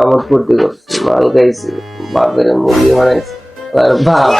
আমার ফুর্তি করছি মাল খাইছি বাপের মুরগি বানাইছি। আর বাপ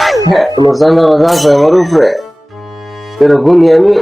তোমার আছে আমার উপরে। এরকম আমি।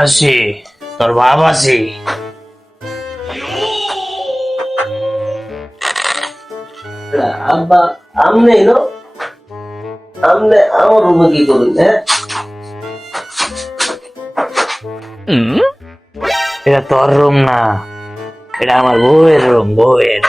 আসি তোর বাপ আসি। আব্বা আমনে নো? আমনে আমার রুমে কি করুন হ্যাঁ? এটা তোর রুম না। এটা আমার বউয়ের রুম বউয়ের।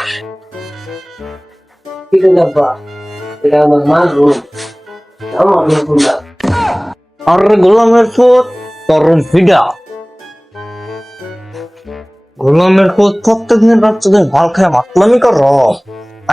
কি করে আব্বা এটা আমার মার রুম আমার রুম না আরে গোলামের ফুট তোর রুম ফিডা গোলামের ফুট প্রত্যেকদিন বাচ্চাদের ভালো খায় মাতলামি কর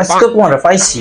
আজকে তোমার পাইছি।